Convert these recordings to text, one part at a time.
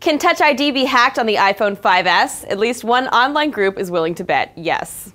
Can Touch ID be hacked on the iPhone 5S? At least one online group is willing to bet yes.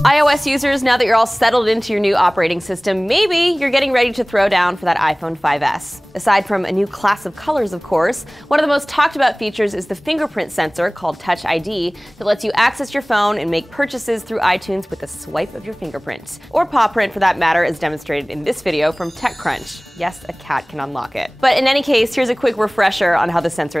iOS users, now that you're all settled into your new operating system, maybe you're getting ready to throw down for that iPhone 5S. Aside from a new class of colors, of course, one of the most talked about features is the fingerprint sensor called Touch ID that lets you access your phone and make purchases through iTunes with a swipe of your fingerprint. Or paw print for that matter, as demonstrated in this video from TechCrunch. Yes, a cat can unlock it. But in any case, here's a quick refresher on how the sensor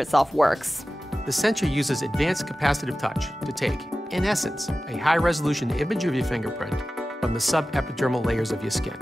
itself works. The sensor uses advanced capacitive touch to take, in essence, a high-resolution image of your fingerprint from the subepidermal layers of your skin.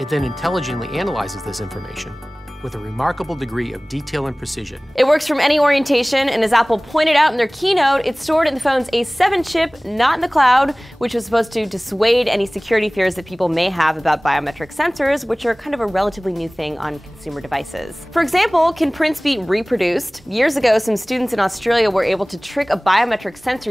It then intelligently analyzes this information with a remarkable degree of detail and precision. It works from any orientation, and as Apple pointed out in their keynote, it's stored in the phone's A7 chip, not in the cloud, which was supposed to dissuade any security fears that people may have about biometric sensors, which are kind of a relatively new thing on consumer devices. For example, can prints be reproduced? Years ago, some students in Australia were able to trick a biometric sensor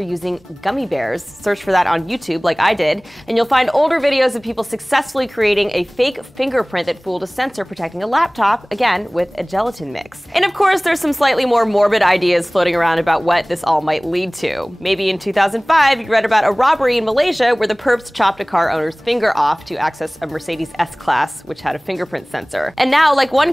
using gummy bears. Search for that on YouTube, like I did, and you'll find older videos of people successfully creating a fake fingerprint that fooled a sensor protecting a laptop again with a gelatin mix. And of course, there's some slightly more morbid ideas floating around about what this all might lead to. Maybe in 2005, you read about a robbery in Malaysia where the perps chopped a car owner's finger off to access a Mercedes S-Class, which had a fingerprint sensor. And now, like one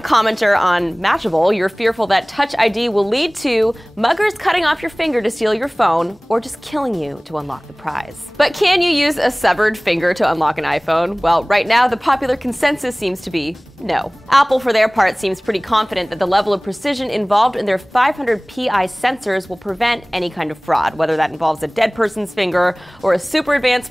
commenter on Mashable, you're fearful that Touch ID will lead to muggers cutting off your finger to steal your phone, or just killing you to unlock the prize. But can you use a severed finger to unlock an iPhone? Well, right now, the popular consensus seems to be no. Apple, for their part, seems pretty confident that the level of precision involved in their 500 pi sensors will prevent any kind of fraud, whether that involves a dead person's finger or a super advanced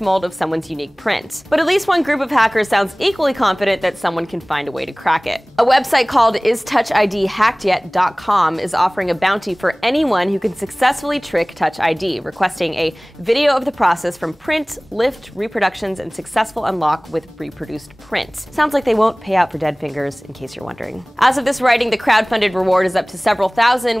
mold of someone's unique print. But at least one group of hackers sounds equally confident that someone can find a way to crack it. A website called istouchidhackedyet.com is offering a bounty for anyone who can successfully trick Touch ID, requesting a video of the process from print, lift, reproductions, and successful unlock with reproduced print. Sounds like they won't pay out for dead fingers, in case you're wondering. As of this writing, the crowd-funded reward is up to several thousand,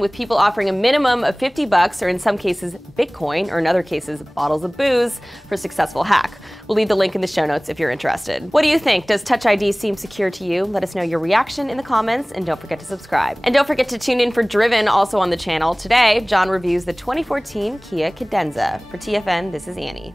with people offering a minimum of 50 bucks, or in some cases, Bitcoin, or in other cases, bottles of booze, for successful hack. We'll leave the link in the show notes if you're interested. What do you think? Does Touch ID seem secure to you? Let us know your reaction in the comments, and don't forget to subscribe. And don't forget to tune in for Driven, also on the channel. Today, John reviews the 2014 Kia Cadenza. For TFN, this is Annie.